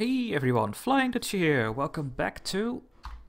Hey everyone, Flying Dutchy here. Welcome back to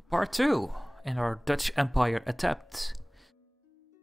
part 2 in our Dutch Empire attempt.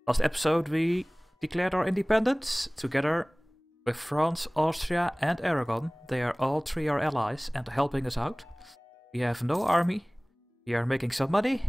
Last episode we declared our independence together with France, Austria and Aragon. They are all three our allies and helping us out. We have no army, we are making some money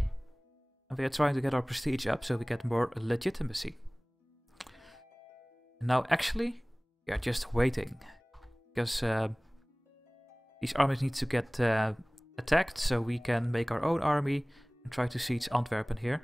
and we are trying to get our prestige up so we get more legitimacy. now actually we are just waiting because uh, these armies need to get uh, attacked so we can make our own army and try to siege Antwerpen here.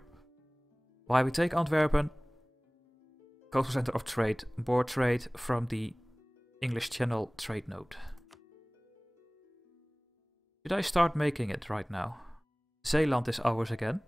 Why we take Antwerpen? Coastal center of trade, board trade from the English Channel trade node. Should I start making it right now? Zeeland is ours again.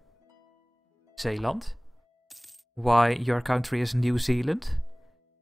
Zeeland. Why your country is New Zealand?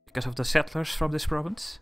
Because of the settlers from this province?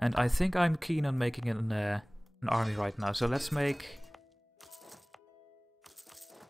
And I think I'm keen on making an, uh, an army right now. So let's make,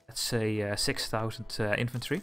let's say uh, 6,000 uh, infantry.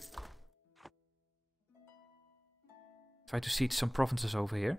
Try to siege some provinces over here.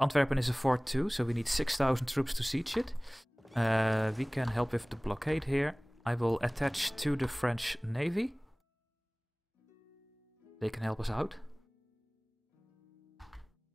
Antwerpen is a fort too, so we need 6,000 troops to siege it. Uh, we can help with the blockade here. I will attach to the French Navy. They can help us out.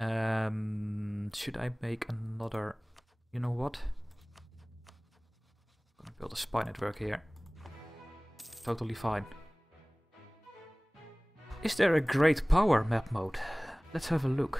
Um, should I make another... You know what? I'm gonna build a spy network here. Totally fine. Is there a great power map mode? Let's have a look.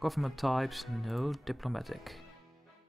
Government types, no. Diplomatic.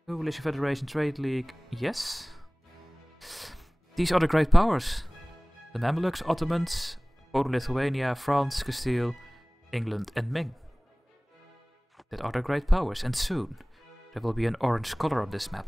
Coalition Federation Trade League, yes. These are the great powers. The Mamluks, Ottomans, Poland-Lithuania, France, Castile, England and Ming that are the great powers, and soon there will be an orange color on this map.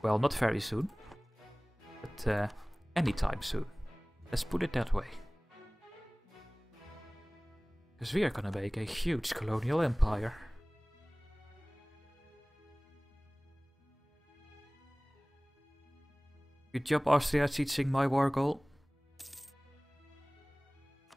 Well, not very soon, but uh, anytime soon. Let's put it that way. Because we are gonna make a huge colonial empire. Good job Austria teaching my war goal.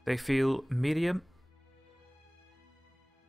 They feel medium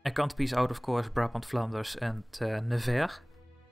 I can't piece out, of course, Brabant, Flanders and uh, Nevers,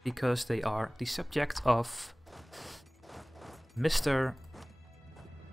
because they are the subject of Mr.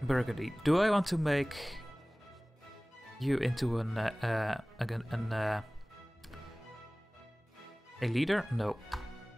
Burgundy. Do I want to make you into an, uh, uh, an, uh, a leader? No,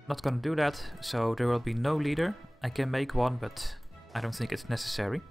not gonna do that. So there will be no leader. I can make one, but I don't think it's necessary.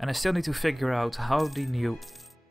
And I still need to figure out how the new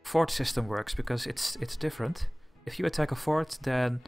fort system works because it's it's different. If you attack a fort, then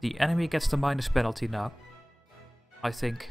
the enemy gets the minus penalty now. I think.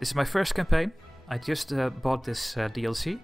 This is my first campaign. I just uh, bought this uh, DLC.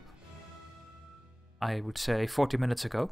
I would say 40 minutes ago.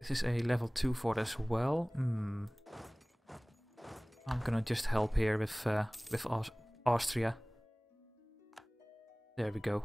This is a level 2 fort as well. Hmm. I'm gonna just help here with, uh, with Aus Austria. There we go.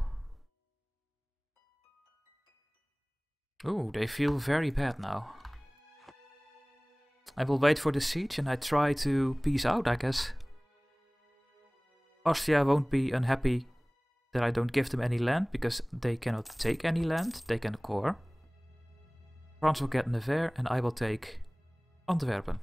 Oh, they feel very bad now. I will wait for the siege and I try to peace out, I guess. Austria won't be unhappy that I don't give them any land, because they cannot take any land, they can core. France will get Nevers and I will take Antwerpen.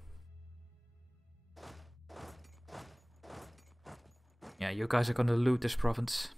Yeah, you guys are gonna loot this province.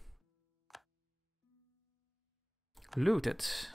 Loot it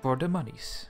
for the monies.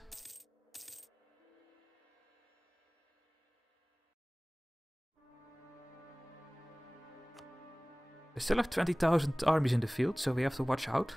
We still have 20,000 armies in the field, so we have to watch out.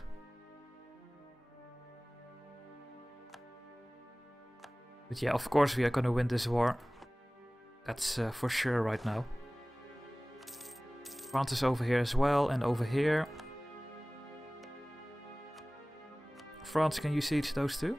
But yeah, of course we are gonna win this war. That's uh, for sure right now. France is over here as well, and over here. France, can you siege those two?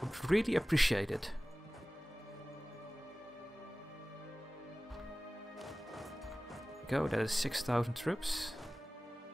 Would really appreciate it. Go, that is 6,000 troops.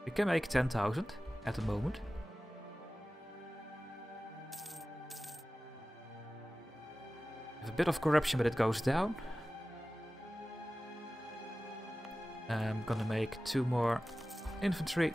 We can make 10,000 at the moment. Have a bit of corruption, but it goes down. I'm gonna make two more Infantry.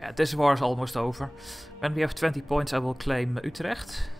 Yeah, this war is almost over. When we have 20 points, I will claim Utrecht.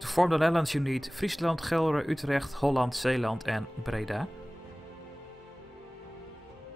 To form the Netherlands, you need Friesland, Gelre, Utrecht, Holland, Zeeland en Breda.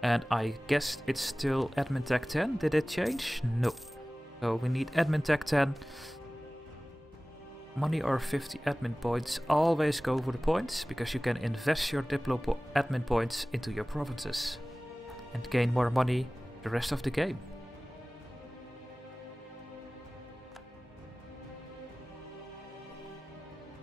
And I guess it's still Admin Tech 10. Did it change? No. So we need Admin Tech 10. Money or 50 admin points. Always go for the points, because you can invest your Diplo po admin points into your provinces. And gain more money the rest of the game.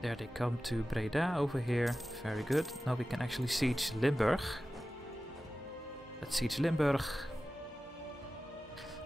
There they come to Breda over here. Very good. Now we can actually siege Limburg. Let's siege Limburg.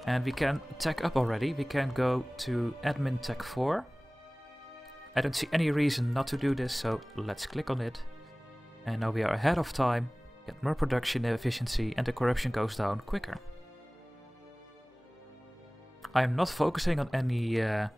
And we can tech up already. We can go to admin tech 4. I don't see any reason not to do this, so let's click on it. And now we are ahead of time, get more production efficiency and the corruption goes down quicker. I'm not focusing on any... Uh,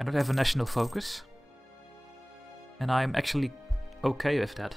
I don't have a national focus. And I'm actually okay with that.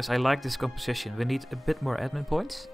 Because I like this composition. We need a bit more admin points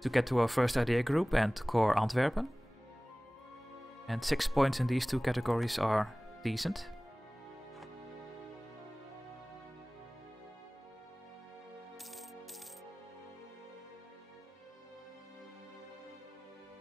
to get to our first idea group and core Antwerpen. And 6 points in these two categories are decent.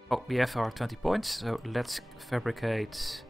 Oh, we have our 20 points, so let's fabricate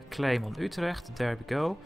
a claim on Utrecht. There we go.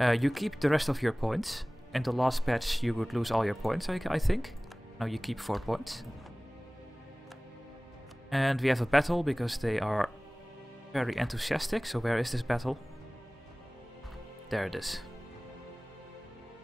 Uh, you keep the rest of your points. In the last patch you would lose all your points, I, I think. Now you keep 4 points. And we have a battle because they are very enthusiastic. So where is this battle? There it is.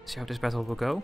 See how this battle will go.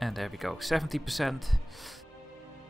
And there we go, 70%.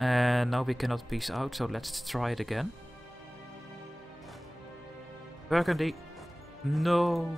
And now we cannot peace out, so let's try it again. Burgundy. No.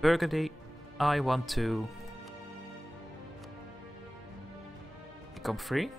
Burgundy. I want to become free.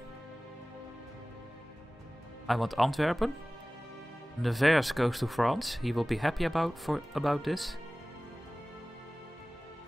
I want Antwerpen. Nevers goes to France. He will be happy about for about this.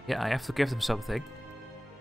Yeah, I have to give them something.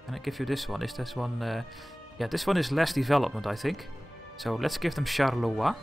Can I give you this one? Is this one... Uh, yeah, this one is less development, I think. So let's give them Charleroi.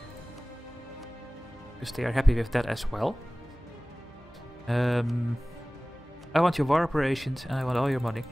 Because they are happy with that as well. Um, I want your war reparations and I want all your money.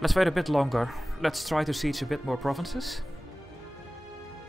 Let's wait a bit longer. Let's try to siege a bit more provinces.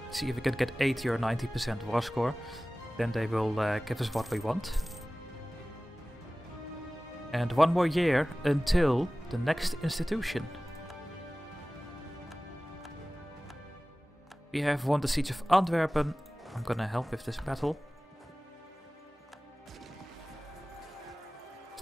See if we can get 80 or 90% war score. Then they will uh, give us what we want. And one more year until the next institution. We have won the siege of Antwerpen. I'm gonna help with this battle.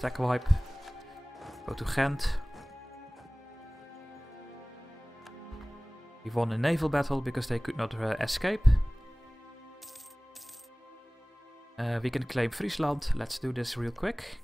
Stack wipe. Go to Ghent. We won a naval battle because they could not uh, escape. Uh, we can claim Friesland. Let's do this real quick.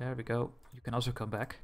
There we go. You can also come back.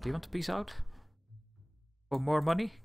Do you want to peace out? For more money?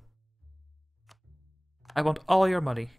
I want all your money.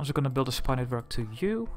I'm also gonna build a spy network to you.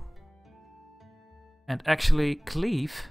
And actually, Cleve,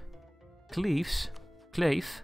Cleves, Clave,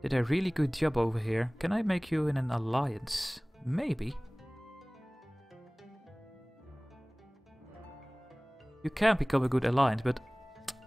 did a really good job over here. Can I make you in an alliance? Maybe. You can become a good alliance, but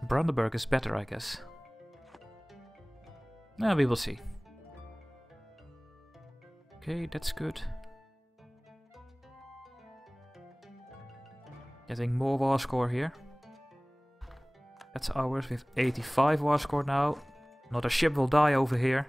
Brandenburg is better, I guess. Now we will see. Okay, that's good. Getting more war score here. That's ours. Have 85 war score now. Not a ship will die over here.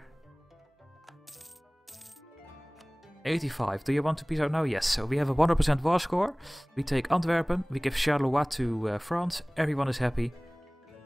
85. Do you want to peace out now? Yes. So we have a 100% war score. We take Antwerpen. We give Charleroi to uh, France. Everyone is happy.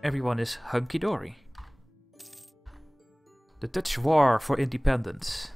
Everyone is hunky-dory. The Dutch War for Independence.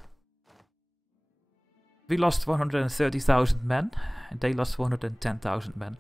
We lost 130,000 men. And they lost 110,000 men.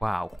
Wow.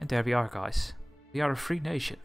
And there we are, guys. We are a free nation.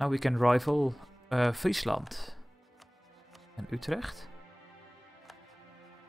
Now we can rival uh, Friesland. and Utrecht.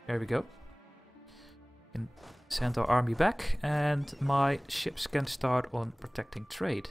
There we go. Can send our army back and my ships can start on protecting trade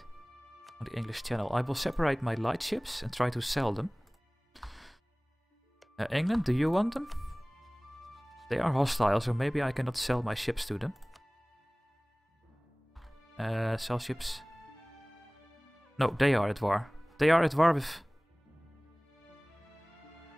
on the English Channel. I will separate my light ships and try to sell them. Uh, England, do you want them? They are hostile, so maybe I cannot sell my ships to them. Uh, sell ships. No, they are at war. They are at war with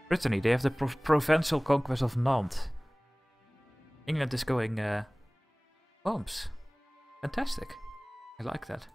Brittany. They have the pro provincial conquest of Nantes. England is going uh, bombs. Fantastic. I like that.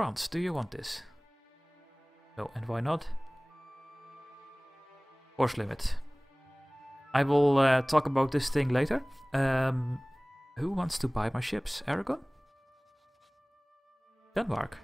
France, do you want this? No, and why not? Force limit. I will uh, talk about this thing later. Um, who wants to buy my ships? Aragon? Denmark.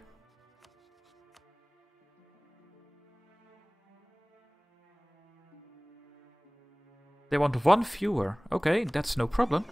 They want one fewer. Okay, that's no problem.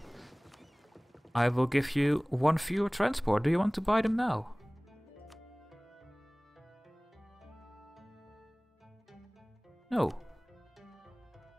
I will give you one fewer transport. Do you want to buy them now? No.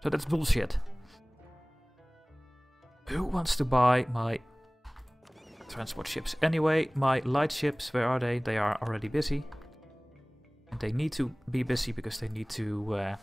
So that's bullshit. Who wants to buy my transport ships? Anyway, my light ships, where are they? They are already busy. And they need to be busy because they need to uh,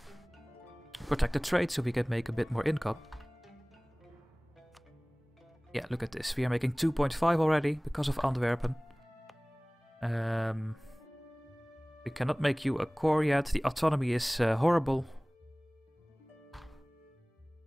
protect the trade so we can make a bit more income. Yeah, look at this. We are making 2.5 already because of Antwerpen. Um, we cannot make you a core yet. The autonomy is uh, horrible.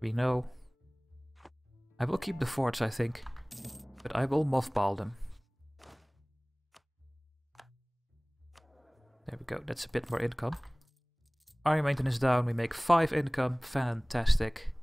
We know. I will keep the forts, I think. But I will mothball them. There we go. That's a bit more income. Army maintenance down. We make 5 income. Fantastic.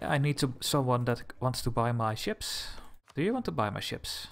I need to someone that wants to buy my ships. Do you want to buy my ships?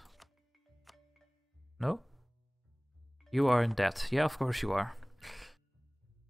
No? You are in debt. Yeah, of course you are.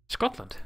Scotland.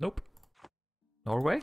Nope. Norway?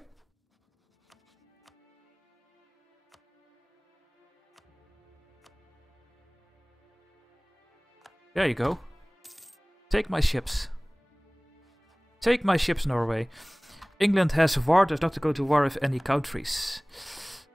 There you go. Take my ships. Take my ships, Norway. England has war, does not go to war with any countries.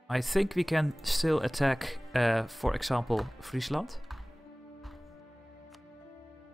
I think we can still attack, uh, for example, Friesland.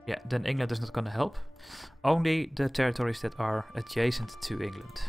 Yeah, then England is not gonna help. Only the territories that are adjacent to England.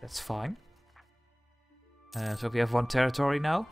That's fine. Uh, so we have one territory now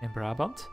in Brabant.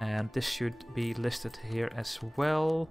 And this should be listed here as well.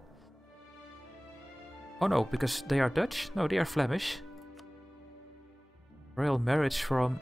Oh no, because they are Dutch? No, they are Flemish. Royal marriage from...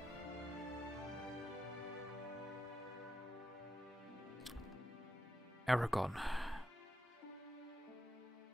Aragon.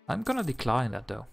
I'm gonna decline that though.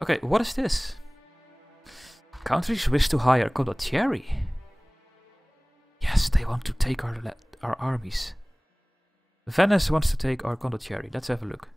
Okay, what is this? Countries wish to hire condottieri. Yes, they want to take our our armies. Venice wants to take our condottieri. Let's have a look.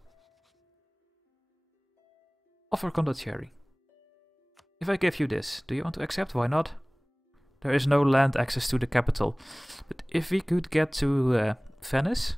Offer condottieri. If I give you this, do you want to accept? Why not? There is no land access to the capital. But if we could get to uh, Venice,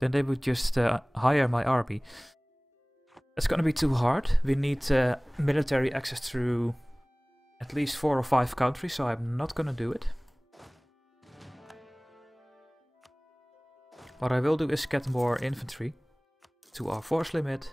then they would just uh, hire my army. It's gonna be too hard. We need uh, military access through at least four or five countries, so I'm not gonna do it. What I will do is get more infantry to our force limit.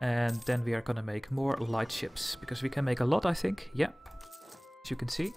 And then we are gonna make more light ships. Because we can make a lot, I think. Yeah. As you can see.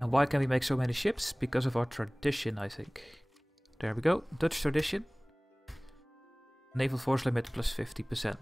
And why can we make so many ships? Because of our tradition, I think. There we go. Dutch tradition. Naval force limit plus 50%.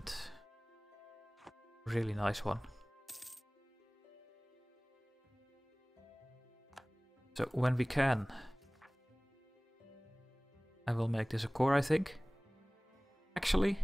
Really nice one. So when we can I will make this a core, I think. Actually,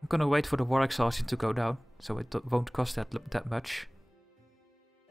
I'm gonna wait for the war exhaustion to go down, so it won't cost that that much.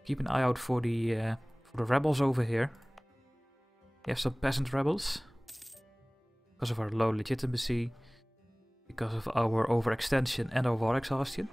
Keep an eye out for the uh, for the rebels over here. We have some peasant rebels because of our low legitimacy, because of our overextension and our war exhaustion.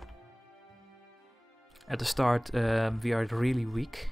At the start, um, we are really weak.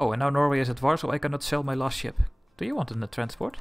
Oh, and now Norway is at war, so I cannot sell my last ship. Do you want a transport?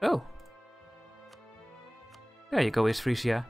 Oh. There you go, East Frisia.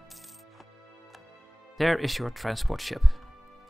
There is your transport ship.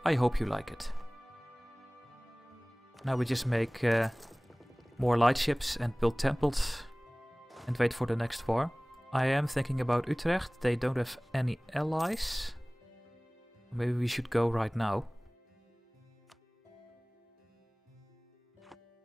I hope you like it. Now we just make uh, more light ships and build temples and wait for the next war. I am thinking about Utrecht. They don't have any allies. Maybe we should go right now.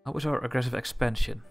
How was our aggressive expansion?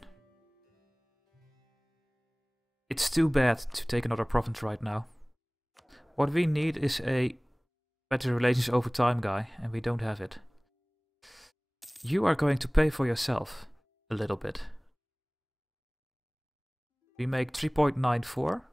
It's too bad to take another province right now. What we need is a better relations over time guy, and we don't have it. You are going to pay for yourself a little bit. We make 3.94.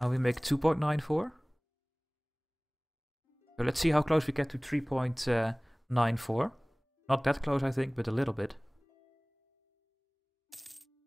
And we make 2.94. So let's see how close we get to 3.94. Uh, Not that close, I think, but a little bit.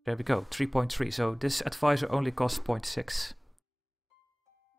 There we go, 3.3. So this advisor only costs 0.6.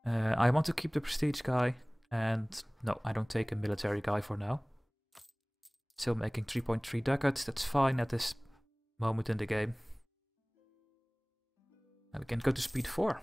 Uh, I want to keep the prestige guy. And no, I don't take a military guy for now. Still making 3.3 ducats, that's fine at this moment in the game. We can go to speed 4.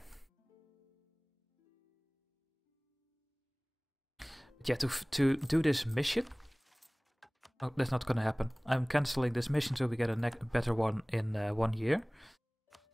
But yeah, to, to do this mission... Oh, that's not gonna happen. I'm cancelling this mission so we get a better one in uh, one year.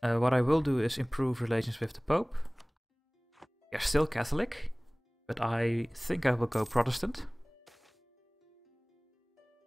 Uh, what I will do is improve relations with the Pope. They're still Catholic, but I think I will go Protestant.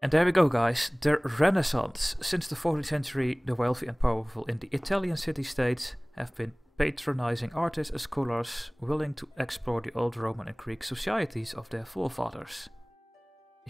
And there we go guys, the Renaissance. Since the 14th century, the wealthy and powerful in the Italian city-states have been patronizing artists and scholars willing to explore the old Roman and Greek societies of their forefathers.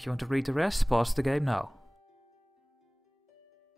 If you want to read the rest, pause the game now.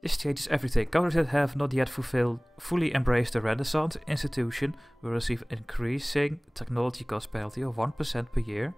This changes everything. Countries that have not yet fulfilled, fully embraced the Renaissance institution will receive increasing technology cost penalty of 1% per year,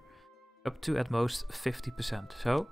up to at most 50%. So,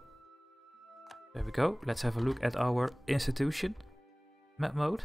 there we go. Let's have a look at our institution map mode.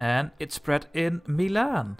And it's spread in Milan.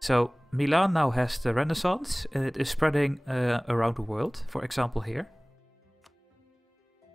So Milan now has the Renaissance and it is spreading uh, around the world. For example here.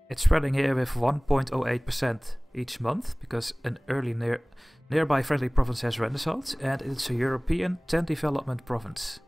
It's spreading here with 1.08% each month because an early near nearby friendly province has Renaissance and it's a European 10 development province.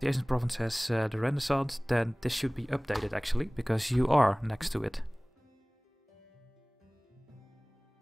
the Asian province has uh, the Renaissance, then this should be updated actually, because you are next to it.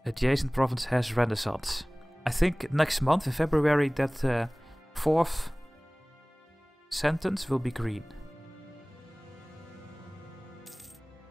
Adjacent province has Renaissance. I think next month, in February, that uh, fourth sentence will be green.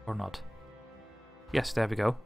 Or not. Yes, there we go.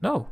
No.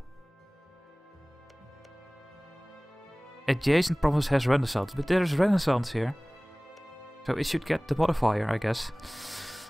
Adjacent province has Renaissance, but there is Renaissance here. So it should get the modifier, I guess.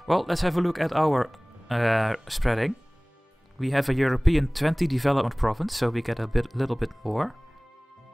Well, let's have a look at our uh, spreading. We have a European 20 development province, so we get a bit, little bit more.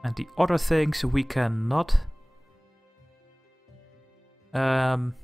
And the other things we cannot um,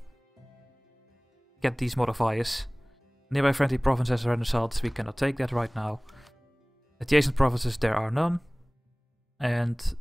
get these modifiers. Nearby friendly provinces are Renaissance, we cannot take that right now. Adjacent provinces, there are none. And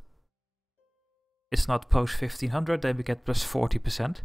it's not post 1500, then we get plus 40%.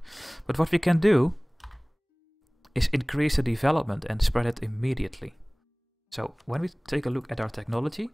But what we can do is increase the development and spread it immediately. So when we take a look at our technology,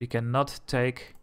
we cannot take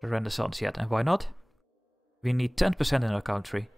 the Renaissance yet. And why not? We need 10% in our country.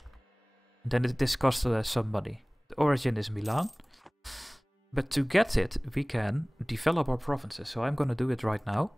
And then this costs uh, some money. The origin is Milan. But to get it, we can develop our provinces. So I'm going to do it right now.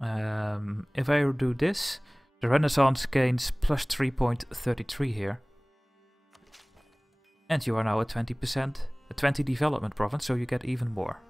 Um, if I do this, the Renaissance gains plus 3.33 here. And you are now at 20%, a 20 development province, so you get even more.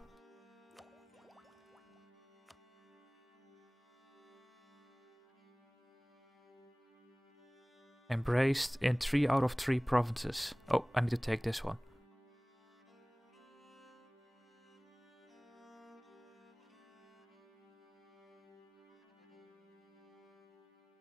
Embraced in 3 out of 3 provinces. Oh, I need to take this one.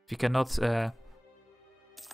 We cannot uh,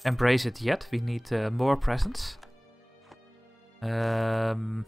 embrace it yet. We need uh, more presence. Um,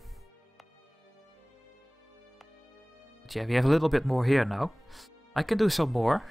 But yeah, we have a little bit more here now. I can do some more.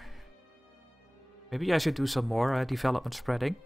Maybe I should do some more uh, development spreading.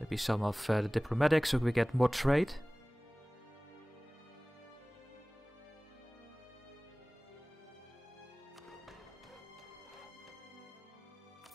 Maybe some of uh, the diplomatic so we get more trade.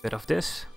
Bit of this.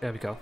There we go.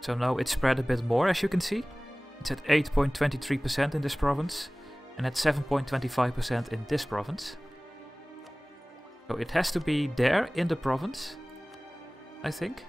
So now it's spread a bit more as you can see. It's at 8.23% in this province and at 7.25% in this province. So it has to be there in the province, I think.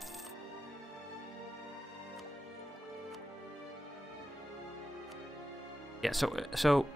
Yeah, so uh, so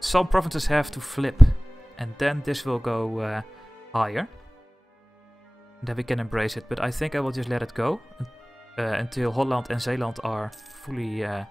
some provinces have to flip, and then this will go uh, higher. Then we can embrace it, but I think I will just let it go uh, until Holland and Zeeland are fully uh,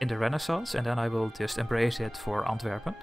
in the Renaissance, and then I will just embrace it for Antwerpen,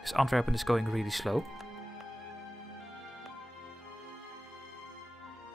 because Antwerpen is going really slow.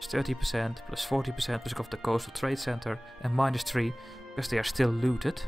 30%, plus 40% because of the coastal trade center, and minus 3 because they are still looted.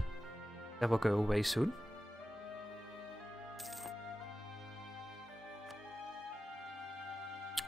That will go away soon.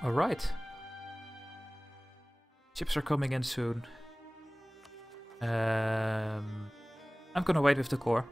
Alright. Chips are coming in soon. Um, I'm gonna wait with the core.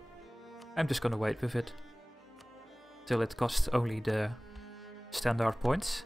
I'm just gonna wait with it. Till it costs only the standard points.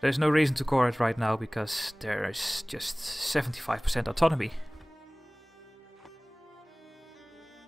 There's no reason to core it right now because there is just 75% autonomy.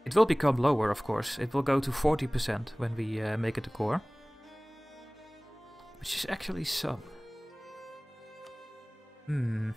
It will become lower, of course. It will go to 40% when we uh, make it a core. Which is actually some. Hmm.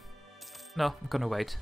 No, I'm gonna wait.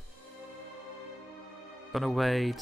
Gonna wait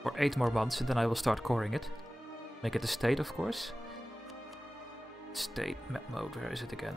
for 8 more months and then I will start coring it. Make it a state, of course. State map mode, where is it again?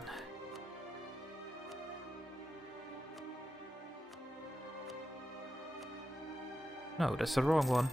No, that's the wrong one.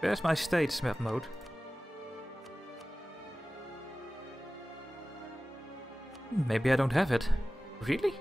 Where's my states map mode? Maybe I don't have it. Really?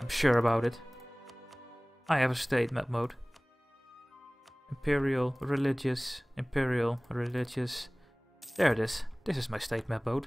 I'm sure about it. I have a state map mode. Imperial, religious, imperial, religious. There it is. This is my state map mode.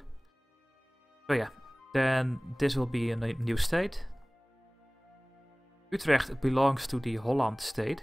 So yeah, then this will be a new state. Utrecht belongs to the Holland state.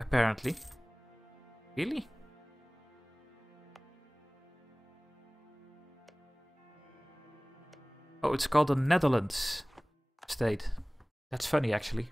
Apparently. Really? Oh, it's called the Netherlands state. That's funny, actually.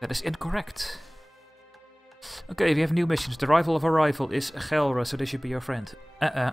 That is incorrect. Okay, we have new missions. The rival of a rival is Gelre, so they should be your friend. Uh-uh.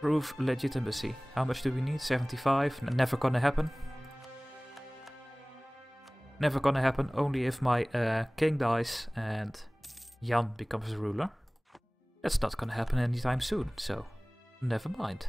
Prove legitimacy. How much do we need? 75? Never gonna happen. Never gonna happen, only if my uh, king dies and Jan becomes a ruler. That's not gonna happen anytime soon, so never mind.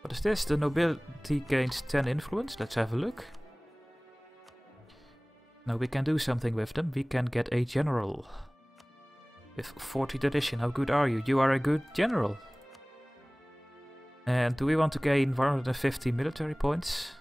What is this? The nobility gains 10 influence. Let's have a look. Now we can do something with them. We can get a general. With 40th edition. How good are you? You are a good general. And do we want to gain 150 military points?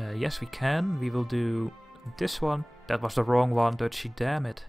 Uh, yes, we can. We will do this one. That was the wrong one, Dutchy, damn it.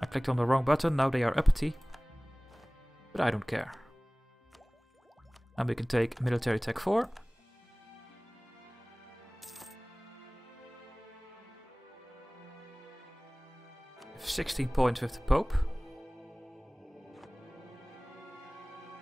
I clicked on the wrong button, now they are uppity. But I don't care. And we can take military tech 4. Have 16 points with the Pope.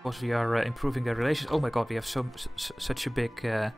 Of course, we are uh, improving their relations. Oh my god, we have so, such a big uh,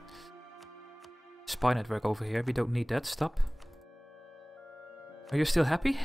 spy network over here. We don't need that. Stop. Are you still happy?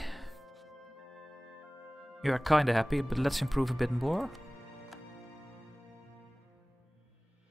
You are kinda happy, but let's improve a bit more.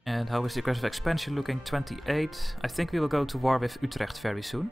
And how is the aggressive expansion looking? 28. I think we will go to war with Utrecht very soon.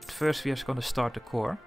First we are going to start the core.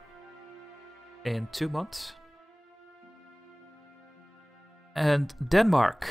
In two months. And Denmark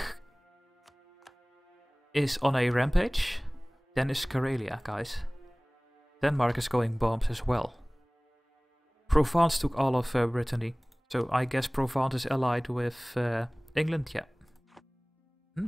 is on a rampage. Then is Karelia, guys. Denmark is going bombs as well. Provence took all of uh, Brittany. So I guess Provence is allied with uh, England, yeah. Hmm.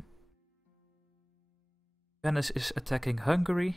Venice is attacking Hungary.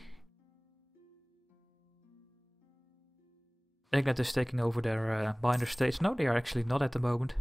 England is taking over their uh, minor states. No, they are actually not at the moment.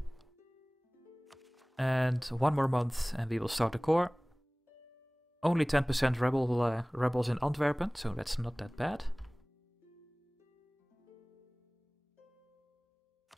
And one more month and we will start the core. Only 10% rebel uh, rebels in Antwerpen, so that's not that bad.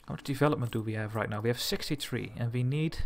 How much development do we have right now? We have 63 and we need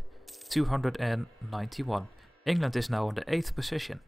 291. England is now on the 8th position.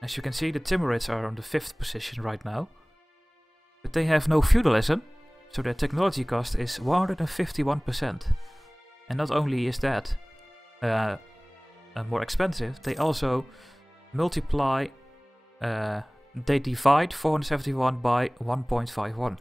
As you can see, the Timurids are on the 5th position right now. But they have no feudalism, so their technology cost is 151%. And not only is that uh, uh, more expensive, they also multiply, uh, they divide 471 by 1.51.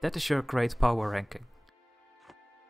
That is your great power ranking.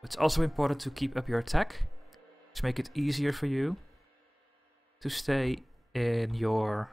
It's also important to keep up your attack, to make it easier for you to stay in your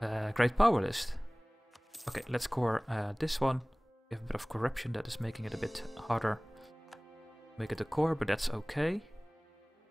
uh, great power list. Okay, let's core uh, this one. We have a bit of corruption that is making it a bit harder. Make it a core, but that's okay.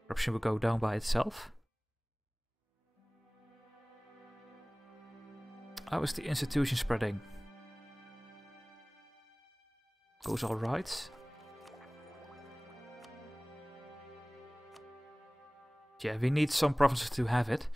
Corruption will go down by itself. How is the institution spreading? Goes alright. Yeah, we need some provinces to have it.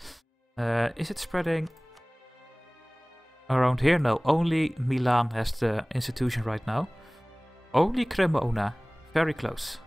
Uh, is it spreading around here? No, only Milan has the institution right now. Only Cremona. Very close.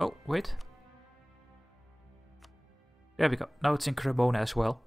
Oh, wait. There we go. Now it's in Cremona as well.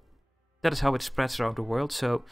That is how it spreads around the world. So,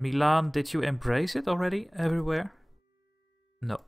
Milan, did you embrace it already everywhere? No.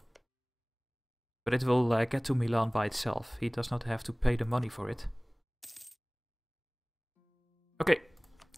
But it will uh, get to Milan by itself. He does not have to pay the money for it. Okay,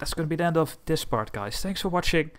that's going to be the end of this part, guys. Thanks for watching.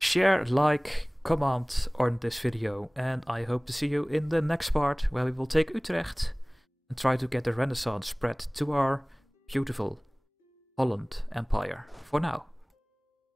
Share, like, comment on this video. And I hope to see you in the next part, where we will take Utrecht and try to get the Renaissance spread to our beautiful Holland Empire for now.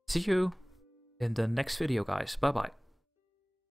See you in the next video, guys. Bye-bye.